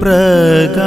പ്രകാശമേ.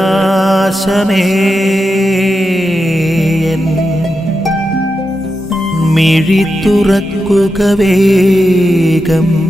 മിഴി വേഗം.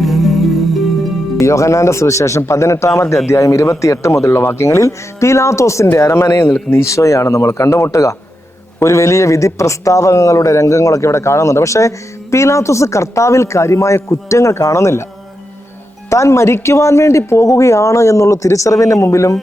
യോഹനാന്റെ സുവിശേഷം പതിനെട്ടാമത്തെ അധ്യായം ഇരുപത്തിയെട്ട് മുതലുള്ള വാക്യങ്ങളിൽ പീലാത്തോസിന്റെ അരമനയിൽ നിൽക്കുന്ന ഈശോയാണ് നമ്മൾ കണ്ടുമുട്ടുക. ഒരു വലിയ വിധി പ്രസ്താവങ്ങളുടെ രംഗങ്ങളൊക്കെ ഇവിടെ കാണുന്നുണ്ട്. പക്ഷേ പീലാത്തോസ് കർത്താവിൽ കാര്യമായ കുറ്റങ്ങൾ കാണുന്നില്ല. താൻ മരിക്കുവാൻ വേണ്ടി പോകുകയാണ് എന്നുള്ള തിരിച്ചറിവിന്റെ മുമ്പിലും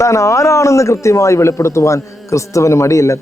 താൻ ആരാണെന്ന് കൃത്യമായി വെളിപ്പെടുത്തുവാൻ ക്രിസ്തുവിന് മടിയില്ല.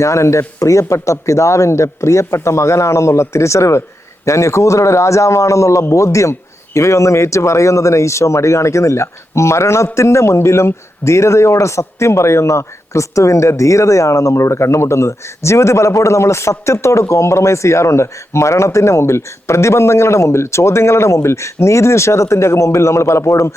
ഞാൻ എന്റെ പ്രിയപ്പെട്ട പിതാവിന്റെ പ്രിയപ്പെട്ട മകനാണെന്നുള്ള തിരിച്ചറിവ് ഞാൻ യഹൂദരുടെ രാജാവാണെന്നുള്ള ബോധ്യം ഇവയൊന്നും ഏറ്റു പറയുന്നതിന് ഈശോ മടി കാണിക്കുന്നില്ല. മരണത്തിന്റെ മുൻപിലും ധീരതയോടെ സത്യം പറയുന്ന ക്രിസ്തുവിന്റെ ധീരതയാണ് നമ്മളിവിടെ കണ്ടുമുട്ടുന്നത്. ജീവിതത്തിൽ പലപ്പോഴും നമ്മൾ സത്യത്തോട് കോംപ്രമൈസ് ചെയ്യാറുണ്ട്. മരണത്തിന്റെ മുമ്പിൽ പ്രതിബന്ധങ്ങളുടെ മുമ്പിൽ ചോദ്യങ്ങളുടെ മുമ്പിൽ നീതി നിഷേധത്തിന്റെയൊക്കെ മുമ്പിൽ നമ്മൾ പലപ്പോഴും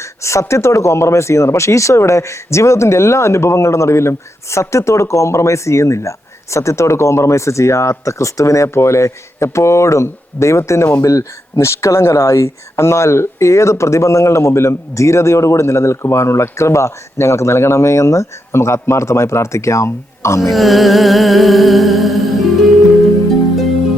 സത്യത്തോട് കോംപ്രമൈസ് ചെയ്യുന്നുണ്ട്. പക്ഷേ ഈശോ ഇവിടെ ജീവിതത്തിന്റെ എല്ലാ അനുഭവങ്ങളുടെ നടുവിലും സത്യത്തോട് കോംപ്രമൈസ് ചെയ്യുന്നില്ല. സത്യത്തോട് കോംപ്രമൈസ് ചെയ്യാത്ത ക്രിസ്തുവിനെ പോലെ എപ്പോഴും ദൈവത്തിന്റെ മുമ്പിൽ നിഷ്കളങ്കരായി എന്നാൽ ഏത് പ്രതിബന്ധങ്ങളുടെ മുമ്പിലും ധീരതയോടുകൂടി നിലനിൽക്കുവാനുള്ള കൃപ ഞങ്ങൾക്ക് നൽകണമേ എന്ന് നമുക്ക് ആത്മാർത്ഥമായി പ്രാർത്ഥിക്കാം. ആമേൻ.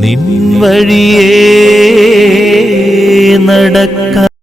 നിൻ നടക്ക